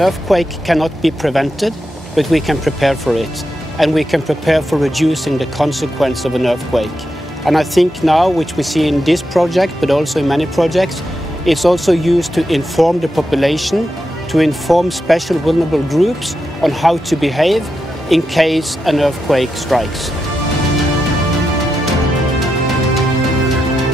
Earthquake cannot be prevented, but we can prepare for it. And we can prepare for reducing the consequence of an earthquake. And I think now, which we see in this project, but also in many projects, it's also used to inform the population, to inform special vulnerable groups on how to behave in case an earthquake strikes.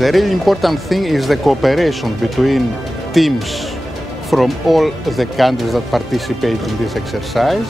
The really important thing is the cooperation between teams from all the countries that participate in this exercise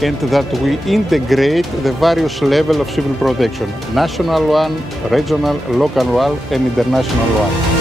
and that we integrate the various levels of civil protection, national one, regional, local one and international one.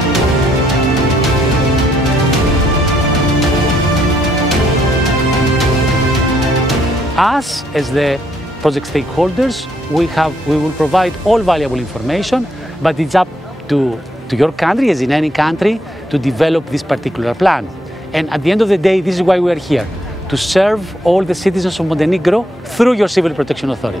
Us as the project stakeholders, we, have, we will provide all valuable information, but it's up to, to your country, as in any country, to develop this particular plan. And at the end of the day, this is why we are here, to serve all the citizens of Montenegro through your Civil Protection Authority.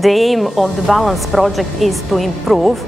The aim of the Balance project is to improve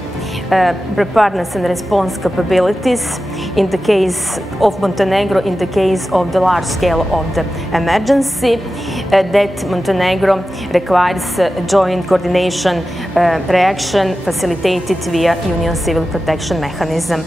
preparedness and response capabilities in the case of Montenegro, in the case of the large scale of the emergency, uh, that Montenegro requires uh, joint coordination uh, reaction facilitated via Union Civil Protection Mechanism.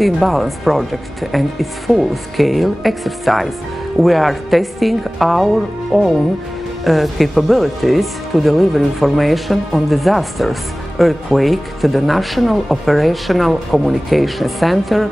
With the Balance project and its full-scale exercise, we are testing our own uh, capabilities to deliver information on disasters, earthquake to the National Operational Communication Center.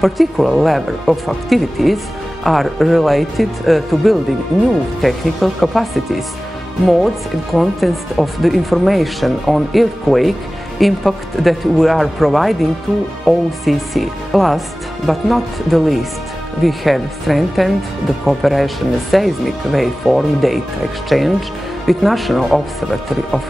Particular level of activities are related uh, to building new technical capacities, modes and contents of the information on earthquake impact that we are providing to OCC. Last but not the least, we have strengthened the cooperation in seismic waveform data exchange with National Observatory of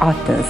Athens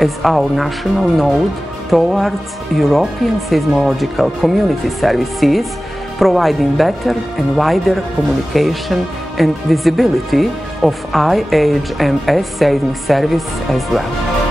as our national node towards European seismological community services, providing better and wider communication and visibility of IHMS seismic service as well.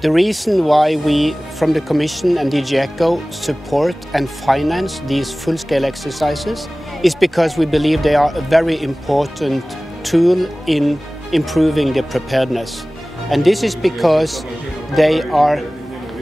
The reason why we, from the Commission and DG ECHO, support and finance these full-scale exercises is because we believe they are a very important tool in improving the preparedness. And this is because they are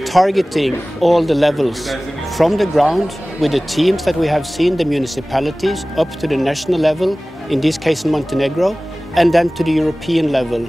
targeting all the levels from the ground with the teams that we have seen, the municipalities, up to the national level, in this case in Montenegro, and then to the European level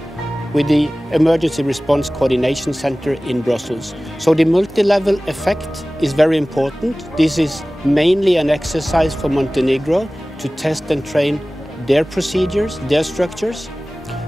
with the Emergency Response Coordination Center in Brussels. So the multi-level effect is very important. This is mainly an exercise for Montenegro to test and train their procedures, their structures,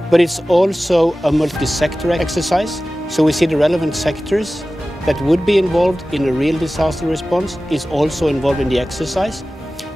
but it's also a multi-sector exercise. So we see the relevant sectors that would be involved in a real disaster response is also involved in the exercise.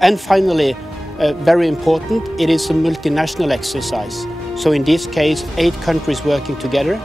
And finally, uh, very important, it is a multinational exercise. So in this case, eight countries working together.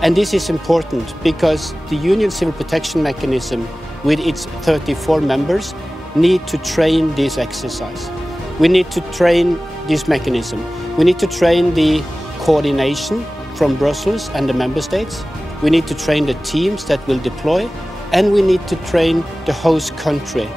And this is important because the Union Civil Protection Mechanism with its 34 members need to train this exercise. We need to train this mechanism. We need to train the coordination from Brussels and the member states. We need to train the teams that will deploy and we need to train the host country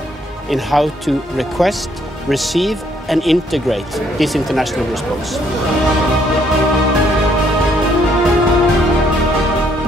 in how to request, receive and integrate this international response.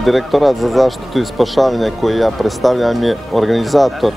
Direktorat za zaštitu i spašavanje koji ja predstavljam je organizator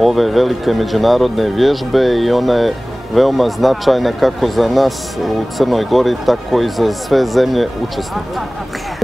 ove velike međunarodne vježbe i ona je veoma značajna kako za nas u Crnoj Gori, tako i za sve zemlje učesnike.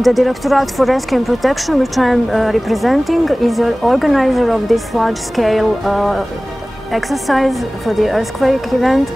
The Directorate for Rescue and Protection, which I am uh, representing, is the organizer of this large-scale uh, exercise for the earthquake event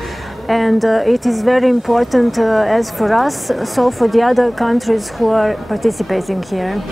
and uh, it is very important uh, as for us, so for the other countries who are participating here.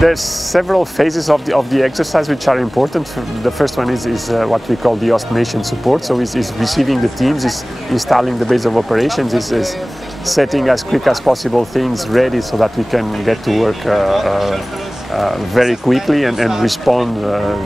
There's several phases of the, of the exercise which are important. The first one is, is uh, what we call the host nation support, so is, receiving the teams, is installing the base of operations, is, is setting as quick as possible things ready so that we can get to work uh, uh, uh very quickly and, and respond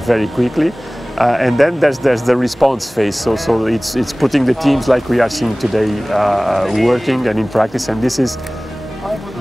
very quickly. Uh, and then there's, there's the response phase. So, so it's, it's putting the teams like we are seeing today uh, working and in practice. And this is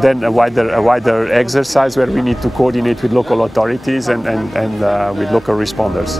then a wider, a wider exercise where we need to coordinate with local authorities and, and, and uh, with local responders.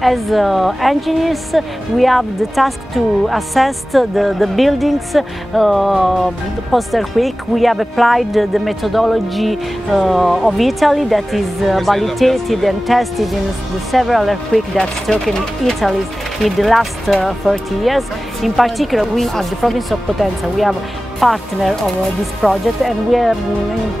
As uh, engineers, we have the task to assess the, the buildings uh, post-earthquake. We have applied the methodology uh, of Italy that is uh, validated and tested in the several earthquakes that struck in Italy in the last uh, 30 years. In particular, we at the province of Potenza, we have partner of uh, this project and we are mm, in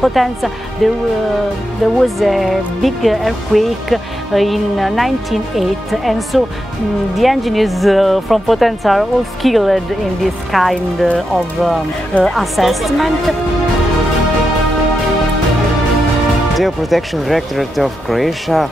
Potenza there, uh, there was a big earthquake uh, in 1908 and so um, the engineers uh, from Potenza are all skilled in this kind of um, assessment. Civil Protection Directorate of Croatia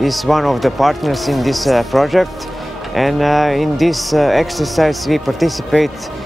is one of the partners in this uh, project and uh, in this uh, exercise we participate uh,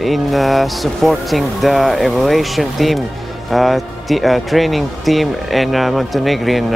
in uh, supporting the evaluation team, uh, training team and Montenegrin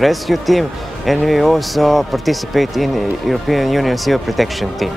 rescue team and we also participate in European Union Civil Protection Team.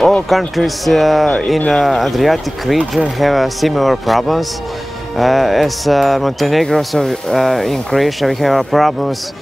All countries uh, in uh, Adriatic region have uh, similar problems. as Montenegro, so in Croatia we have problems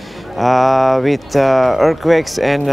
with earthquakes and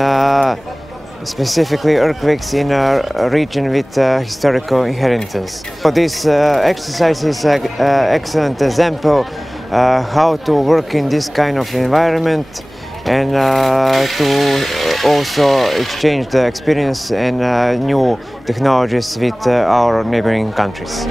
specifically earthquakes in a region with uh, historical inheritance. So this uh, exercise is an excellent example uh, how to work in this kind of environment and uh, to also exchange the experience and uh, new technologies with uh, our neighboring countries.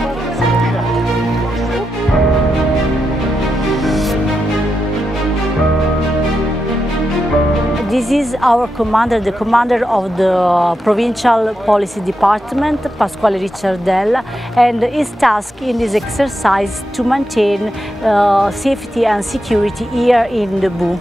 This is our commander, the commander of the Provincial Policy Department, Pasquale Ricciardella, and his task in this exercise to maintain uh, safety and security here in the BU.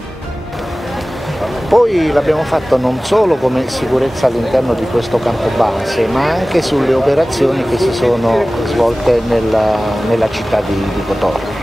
Poi l'abbiamo fatto non solo come sicurezza all'interno di questo campo base, ma anche sulle operazioni che si sono svolte nella, nella città di, di Kotor.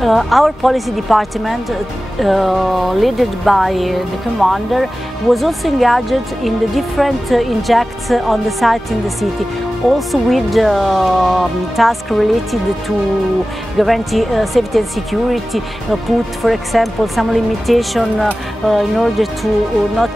Uh, our policy department, uh, led by the commander, was also engaged in the different uh, injects on the site in the city, also with uh, tasks related to guarantee uh, safety and security, uh, put, for example, some limitation in order to not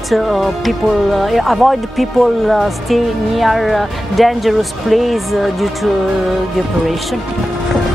people avoid people stay near dangerous place due to the operation.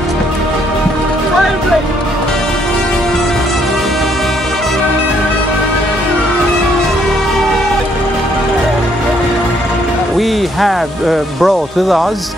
Have uh, brought with us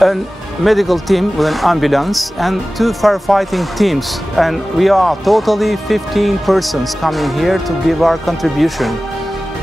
a medical team with an ambulance and two firefighting teams and we are totally 15 persons coming here to give our contribution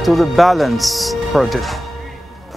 to the balance project.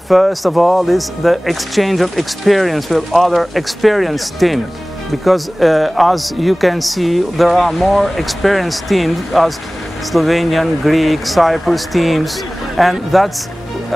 First of all is the exchange of experience with other experienced teams because uh, as you can see there are more experienced teams as Slovenian, Greek, Cyprus teams and that's,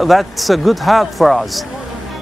that's a good help for us.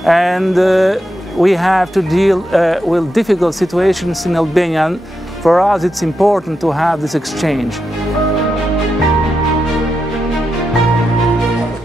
And uh, we have to deal uh, with difficult situations in Albania. For us it's important to have this exchange.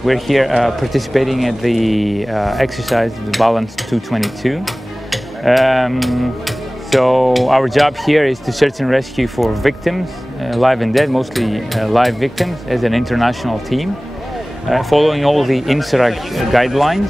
We're here uh, participating at the uh, exercise, the Balance 222. Um, so our job here is to search and rescue for victims, uh, live and dead, mostly uh, live victims, as an international team, following all the INSARAG guidelines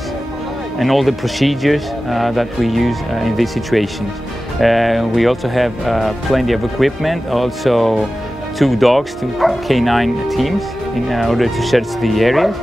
and all the procedures uh, that we use uh, in these situations. Uh, we also have uh, plenty of equipment, also two dogs, two canine teams in order to search the areas.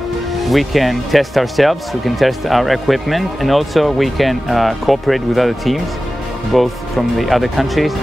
We can test ourselves, we can test our equipment, and also we can uh, cooperate with other teams, both from the other countries.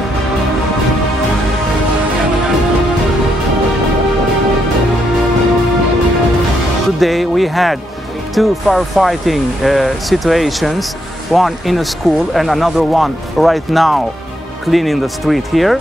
Today we had two firefighting uh, situations, one in a school and another one right now cleaning the street here,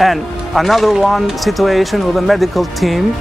and another one situation with a medical team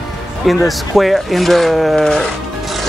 in the square in the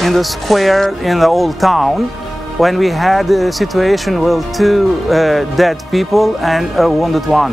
in the square in the old town when we had a situation with two uh, dead people and a wounded one.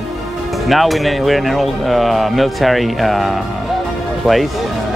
Now we're in an old uh, military uh, place, uh,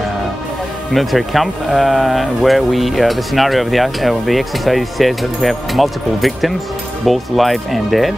military camp, uh, where we uh, the scenario of the of the exercise says that we have multiple victims, both live and dead.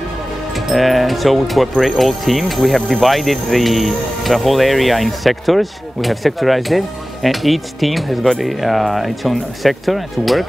Uh, so we cooperate all teams. We have divided the, the whole area in sectors. We have sectorized it, and each team has got uh, its own sector to work,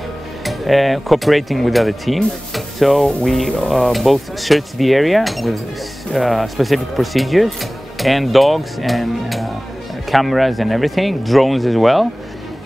uh, cooperating with other teams. So we uh, both search the area with uh, specific procedures, and dogs and uh, cameras and everything, drones as well.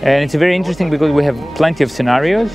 And it's very interesting because we have plenty of scenarios.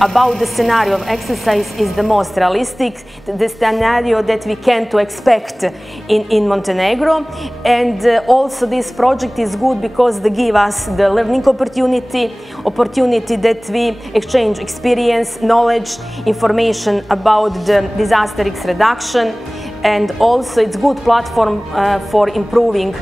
About the scenario of exercise is the most realistic, the scenario that we can to expect in, in Montenegro. And uh, also this project is good because they give us the learning opportunity, opportunity that we exchange experience, knowledge, information about the disaster risk reduction, and also it's good platform uh, for improving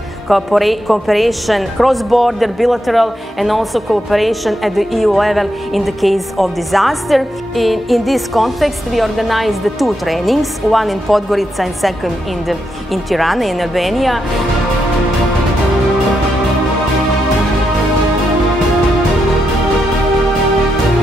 cooperation cross-border, bilateral and also cooperation at the EU level in the case of disaster. In, in this context we organized the two trainings, one in Podgorica and second in, the, in Tirana in Albania.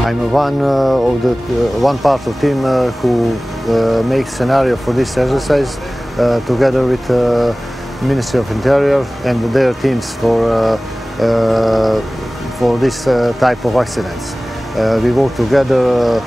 I'm one uh, of the uh, one part of team uh, who uh, makes scenario for this exercise uh, together with uh, Ministry of Interior and their teams for uh, uh, for this uh, type of accidents. we work together.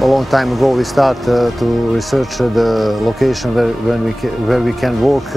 a long time ago, we start to research the location where, we where we can work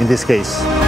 in this case.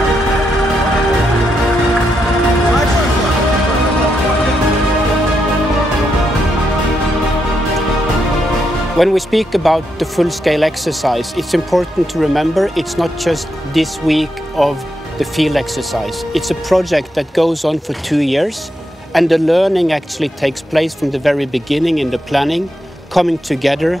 When we speak about the full-scale exercise, it's important to remember it's not just this week of the field exercise. It's a project that goes on for two years and the learning actually takes place from the very beginning in the planning, coming together,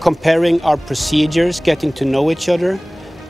comparing our procedures, getting to know each other,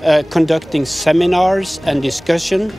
uh, conducting seminars and discussion.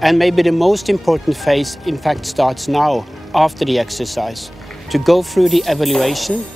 And maybe the most important phase, in fact, starts now, after the exercise, to go through the evaluation,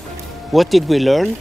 what did we learn?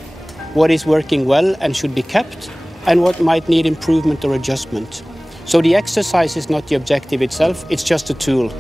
What is working well and should be kept? And what might need improvement or adjustment? So the exercise is not the objective itself, it's just a tool.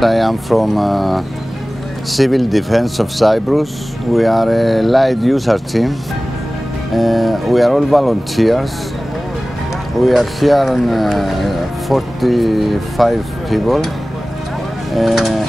I am from uh, Civil Defense of Cyprus. We are a light USAR team. Uh, we are all volunteers. We are here on uh, 45 people uh,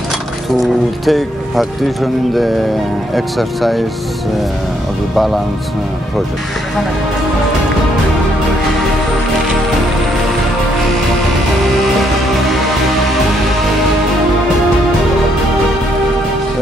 to take participation in the exercise uh, of the balance uh, project.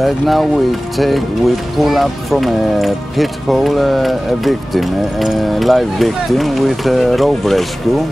Right now we take, we pull up from a pit hole uh, a victim, a, a, live victim with a rope rescue.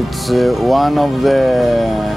It's uh, one of the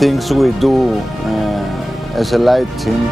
things we do uh, as a light team.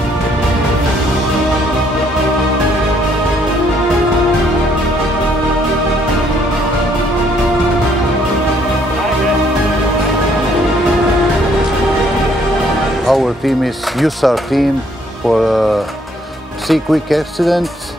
Our team is USAR team for uh, sea quick accidents.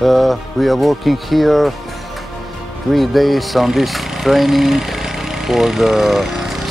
Uh, we are working here three days on this training for the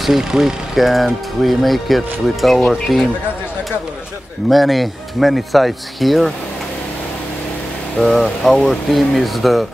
sea quick and we make it with our team many many sites here Uh, our team is the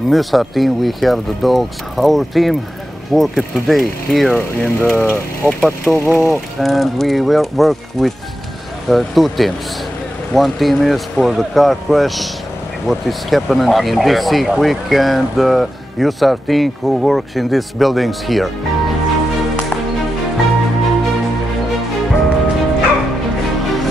MUSAR team, we have the dogs. Our team worked today here in the Opatovo and we work with uh, two teams. One team is for the car crash, what is happening in this sea quick and the uh, USAR team who works in these buildings here.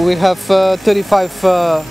We have uh, 35 uh,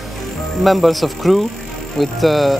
members of crew with uh,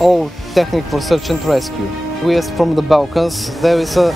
all technique for search and rescue. We are from the Balkans. There is a,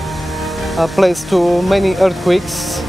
a place to many earthquakes.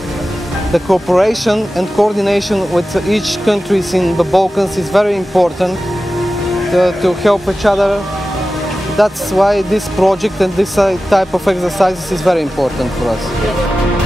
The cooperation and coordination with each countries in the Balkans is very important uh, to help each other. That's why this project and this uh, type of exercises is very important for us.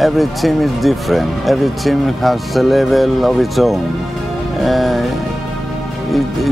Every team is different. Every team has a level of its own. Uh,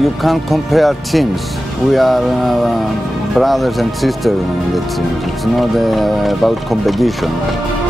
you can't compare teams. We are uh, brothers and sisters in the team. It's not uh, about competition.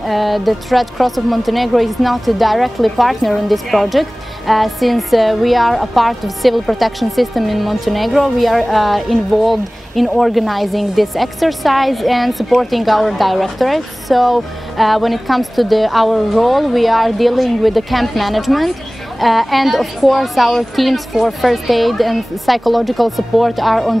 Uh, the Red Cross of Montenegro is not a directly partner in this project. Uh, since uh, we are a part of the civil protection system in Montenegro, we are uh, involved in organizing this exercise and supporting our directorate. So uh, when it comes to the, our role, we are dealing with the camp management uh, and of course our teams for first aid and psychological support are on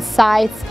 sites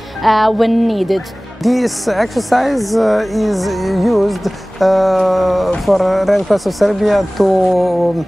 when needed. This exercise uh, is used uh, for Red Cross of Serbia to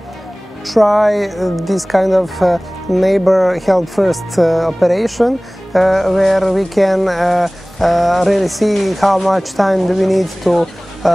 try this kind of uh, neighbor help first uh, operation uh, where we can uh, really see how much time do we need to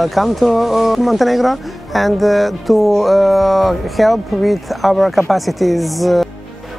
come to Montenegro and to help with our capacities.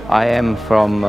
I am from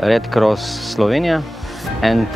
Red Cross Slovenia and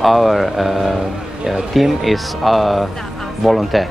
our uh, uh, team is a volunteer.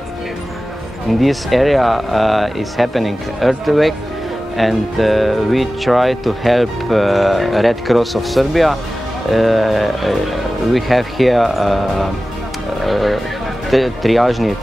In this area uh, is happening earthquake and uh, we try to help uh, Red Cross of Serbia. we have here triage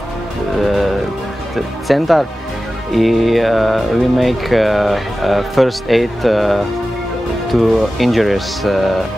center i we make first aid to injuries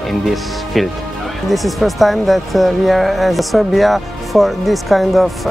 in this field. This is first time that uh, we are as Serbia for this kind of uh,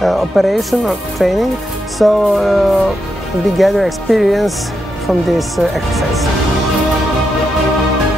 uh, operation or training, so we gather experience from this exercise.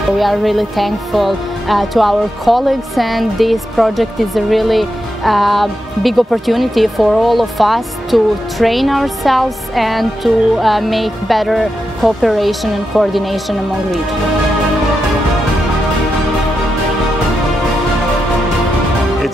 We are really thankful uh, to our colleagues and this project is a really uh, big opportunity for all of us to train ourselves and to uh, make better cooperation and coordination among regions.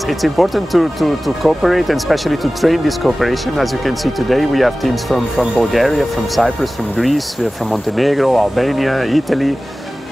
It's, important to, to, to, cooperate and especially to train this cooperation. As you can see today, we have teams from, from Bulgaria, from Cyprus, from Greece, from Montenegro, Albania, Italy,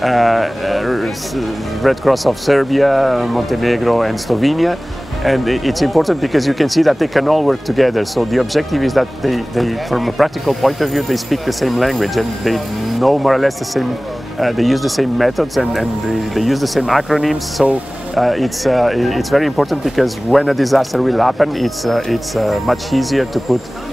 uh, uh, Red Cross of Serbia, Montenegro and Slovenia. And it's important because you can see that they can all work together. So the objective is that they, they from a practical point of view, they speak the same language and they know more or less the same, uh, they use the same methods and, and they, they use the same acronyms. So uh, it's, uh, it's very important because when a disaster will happen, it's, uh, it's uh, much easier to put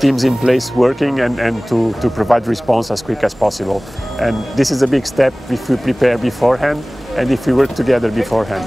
teams in place working and, and to, to provide response as quick as possible. And this is a big step if we prepare beforehand and if we work together beforehand.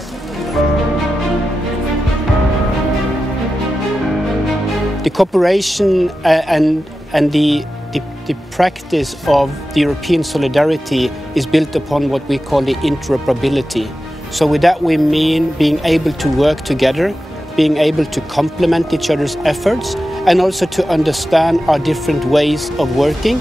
The cooperation uh, and, and the, the, the practice of the European solidarity is built upon what we call the interoperability. So with that we mean being able to work together, being able to complement each other's efforts and also to understand our different ways of working.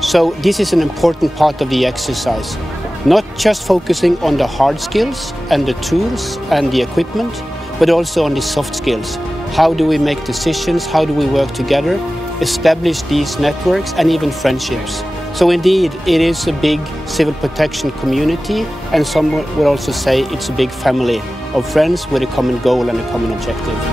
So this is an important part of the exercise. Not just focusing on the hard skills and the tools and the equipment, but also on the soft skills. How do we make decisions? How do we work together? Establish these networks and even friendships. So indeed, it is a big civil protection community, and some would also say it's a big family of friends with a common goal and a common objective.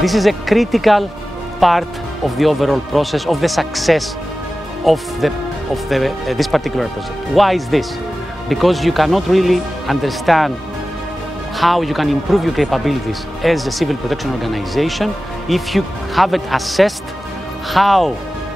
This is a critical part of the overall process of the success of, the, of the, uh, this particular project. Why is this? Because you cannot really understand how you can improve your capabilities as a civil protection organization if you haven't assessed how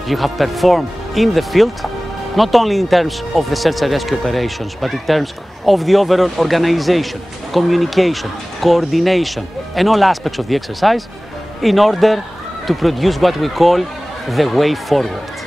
you have performed in the field, not only in terms of the search and rescue operations, but in terms of the overall organization, communication, coordination, and all aspects of the exercise in order to produce what we call the way forward.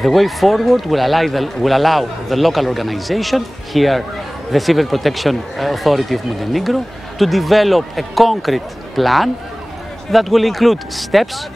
The way forward will allow the, will allow the local organization, here the Civil Protection Authority of Montenegro, to develop a concrete plan that will include steps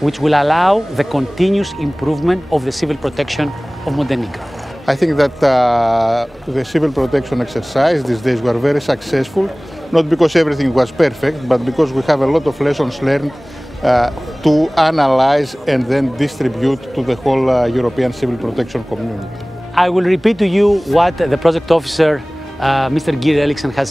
which will allow the continuous improvement of the civil protection of Montenegro. I think that uh, the civil protection exercise these days were very successful, not because everything was perfect, but because we have a lot of lessons learned to analyze and then distribute to the whole uh, European civil protection community. I will repeat to you what the project officer, uh, Mr. Geir Eriksen, has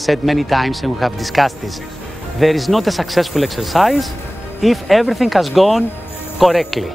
said many times, and we have discussed this. There is not a successful exercise if everything has gone correctly.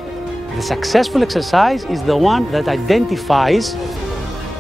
The successful exercise is the one that identifies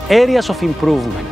areas of improvement.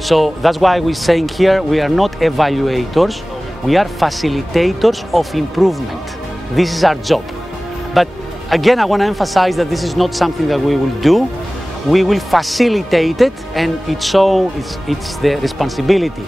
So that's why we're saying here we are not evaluators, we are facilitators of improvement. This is our job. But again, I want to emphasize that this is not something that we will do. We will facilitate it, and it's so it's, it's the responsibility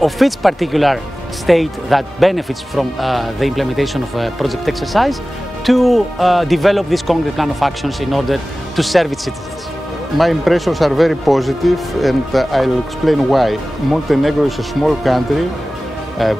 of each particular state that benefits from uh, the implementation of a project exercise to uh, develop this concrete plan of actions in order to serve its citizens. My impressions are very positive and uh, I'll explain why. Montenegro is a small country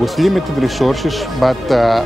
with limited resources but uh,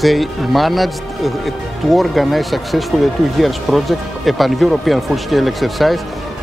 they managed uh, to organize successfully a two years project, a pan-European full-scale exercise.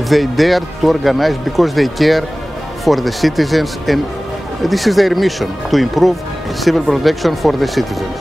They dared to organize because they care for the citizens and this is their mission, to improve civil protection for the citizens.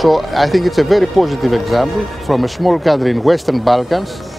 So I think it's a very positive example from a small country in Western Balkans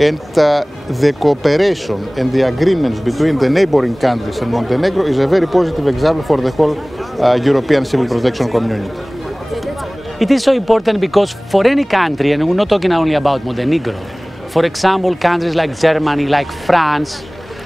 and uh, the cooperation and the agreements between the neighboring countries and Montenegro is a very positive example for the whole uh, European civil protection community. It is so important because for any country, and we're not talking only about Montenegro, for example, countries like Germany, like France,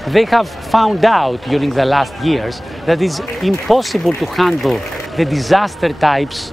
they have found out during the last years that it's impossible to handle the disaster types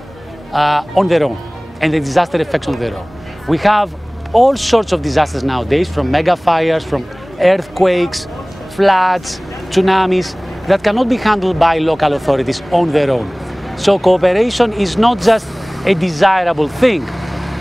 uh, on their own and the disaster effects on their own. We have all sorts of disasters nowadays, from mega fires, from earthquakes, floods, tsunamis, that cannot be handled by local authorities on their own. So cooperation is not just a desirable thing,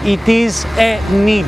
it is a need.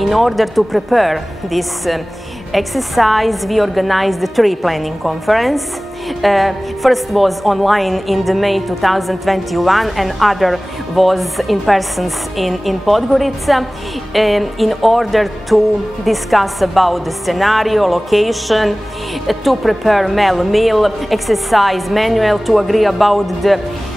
In order to prepare this um, exercise, we organized the tree planning conference. Uh, first was online in the May 2021 and other was in persons in, in Podgorica um, in order to discuss about the scenario, location, uh, to prepare MEL meal, exercise manual, to agree about the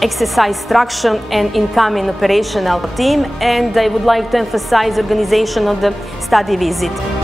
exercise structure and incoming operational team and I would like to emphasize organization of the study visit.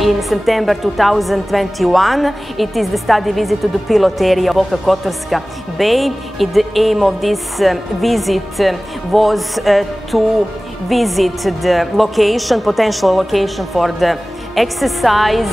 In September 2021, it is the study visit to the pilot area of Boka Kotorska Bay. The aim of this um, visit um, was uh, to visit the location, potential location for the exercise.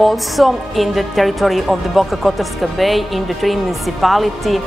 Also in the territory of the Boka Kotorska Bay, in the Trim municipality,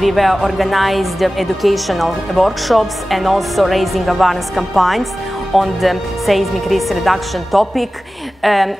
we were organized educational workshops and also raising awareness campaigns on the seismic risk reduction topic um,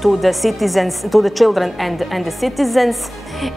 to the citizens, to the children and, and the citizens.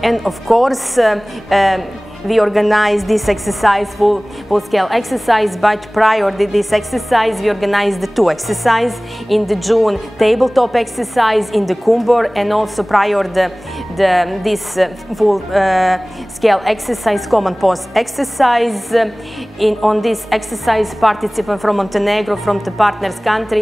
And of course, uh, um, we organized this exercise, full, full scale exercise, but prior to this exercise, we organized the two exercises in the June tabletop exercise in the Kumbor and also prior the, the this uh, full uh, scale exercise, command post exercise. Uh, in, on this exercise, participants from Montenegro, from the partners country,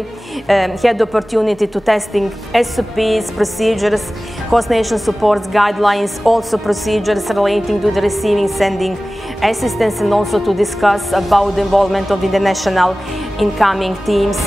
um, had the opportunity to testing SOPs, procedures, host nation supports, guidelines, also procedures relating to the receiving, sending assistance and also to discuss about the involvement of international incoming teams.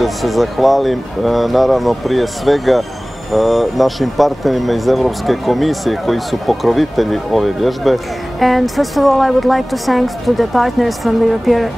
da se zahvalim e, naravno prije svega našim partnerima iz Europske komisije koji su pokrovitelji ove vježbe. And first of all, I would like to thank to the partners from the European,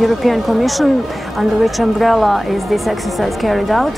European Commission under which umbrella is this exercise carried out.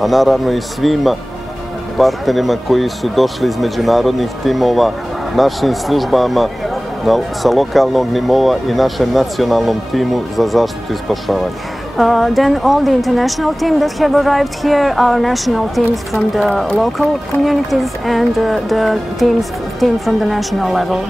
A naravno i svima partnerima koji su došli iz međunarodnih timova, našim službama sa lokalnog nivoa i našem nacionalnom timu za zaštitu i spašavanje. Uh, then all the international teams that have arrived here, are national teams from the local communities and uh, the teams team from the national level.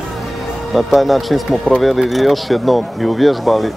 Na taj način smo provjerili još jednom i uvježbali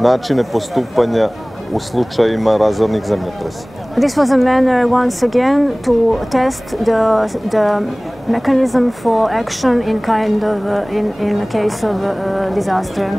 načine postupanja u slučajima razornih zemljotresa. This was a manner once again to test the, the mechanism for action in kind of uh, in, in a case of uh, disaster.